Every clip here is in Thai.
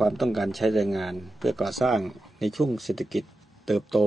ความต้องการใช้แรงงาน เพื่อก่อสร้างในช่วงเศรษฐกิจเติบโต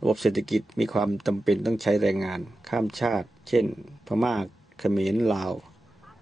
ระบบเศรษฐกิจมีความจำเป็นต้องใช้แรงงาน ข้ามชาติ เช่น พม่าเขมรลาว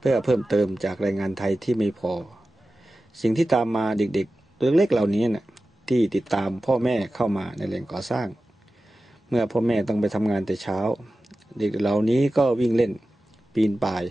เพื่อเพิ่มเติมจากแรงงานไทยที่ไม่พอ สิ่งที่ตามมาเด็กๆตัวเล็กเหล่านี้นะ่ะที่ติดตามพ่อแม่เข้ามาในแหล่งก่อสร้าง เมื่อพ่อแม่ต้องไปทำงานแต่เช้า เด็กเหล่านี้ก็วิ่งเล่นปีนป่าย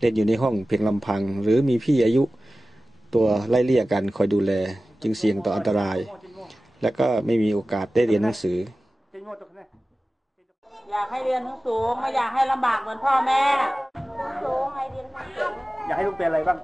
เล่นอยู่ในห้องเพียงลำพัง หรือมีพี่อายุ ตัวไล่เลี่ยกันคอยดูแล จึงเสี่ยงต่ออันตราย และก็ไม่มีโอกาสได้เรียนหนังสือ อยากให้เรียนสูงๆไม่อยากให้ลำบากเหมือนพ่อแม่สูงให้เรียนสูงอยากให้ลูกเป็นอะไรบ้าง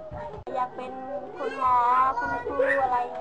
อยากเป็นคุณหมอคุณครูอะไรเงี้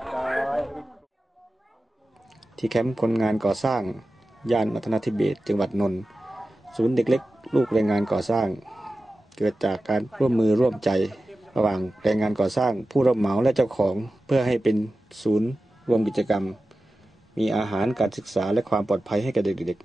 ยที่แคมป์คนงานก่อสร้างย่านมัธนาธิเบศจังหวัดนนท์ศูนย์เด็กเล็ก ลูกแรงงานก่อสร้าง เกิดจากการร่วมมือร่วมใจ ระหว่างแรงงานก่อสร้างผู้รับเหมาและเจ้าของเพื่อให้เป็นศูนย์รวมกิจกรรม มีอาหารการศึกษาและความปลอดภัยให้กับเด็ก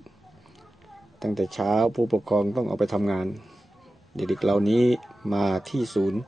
ๆ ตั้งแต่เช้าผู้ปกครองต้องออกไปทำงาน เด็กๆเหล่านี้มาที่ศูนย์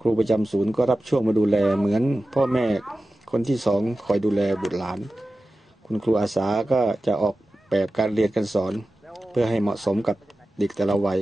ครูประจำศูนย์ก็รับช่วงมาดูแลเหมือนพ่อแม่คนที่สองคอยดูแลบุตรหลาน คุณครูอาสาก็จะออกแบบการเรียนการสอน เพื่อให้เหมาะสมกับเด็กแต่ละวัย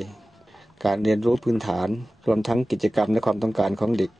การเรียนรู้พื้นฐาน รวมทั้งกิจกรรมและความต้องการของเด็ก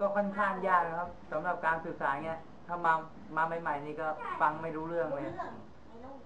ก็ค่อนข้างยากนะครับสำหรับการสื่อสารเนี่ยถ้ามามาใหม่ๆนี่ก็ฟังไม่รู้เรื่องเลย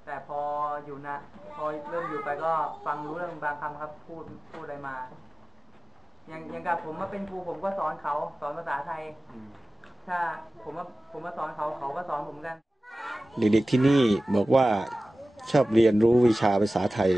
แต่พออยู่นะ พอเริ่มอยู่ไปก็ฟังรู้เรื่องบางคำครับ พูดพูดอะไรมา อย่างอย่างกับผมมาเป็นครูผมก็สอนเขาสอนภาษาไทย ถ้าผมมาผมมาสอนเขาเขาก็สอนผมกัน เด็กๆที่นี่บอกว่าชอบเรียนรู้วิชาภาษาไทย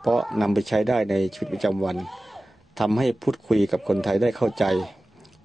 เพราะนำไปใช้ได้ในชีวิตประจำวันทำให้พูดคุยกับคนไทยได้เข้าใจ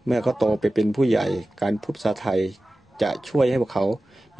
เมื่อเขาโตไปเป็นผู้ใหญ่การพูดภาษาไทยจะช่วยให้พวกเขา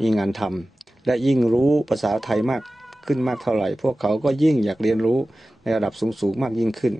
มีงานทำและยิ่งรู้ภาษาไทยมากขึ้นมากเท่าไหร่ พวกเขาก็ยิ่งอยากเรียนรู้ในระดับสูงๆมากยิ่งขึ้น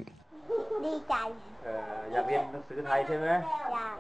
ดีใจเอ่ออยากเรียนหนังสือไทยใช่ไหมอยาก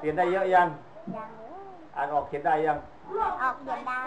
เรียนได้เยอะยังอยากอ่านออกเขียนได้ยังออกเรียนได้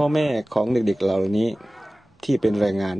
พ่อแม่ของเด็กๆเหล่านี้ที่เป็นแรงงาน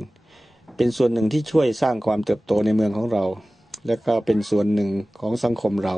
เป็นส่วนหนึ่งที่ช่วยสร้างความเติบโตในเมืองของเรา และก็เป็นส่วนหนึ่งของสังคมเรา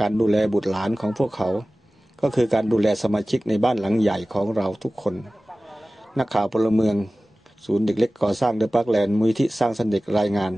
การดูแลบุตรหลานของพวกเขา ก็คือการดูแลสมาชิกในบ้านหลังใหญ่ของเราทุกคน นักข่าวพลเมือง ศูนย์เด็กเล็กก่อสร้างเดอะปาร์คแลนด์มูลที่สร้างสรรค์เด็กรายงาน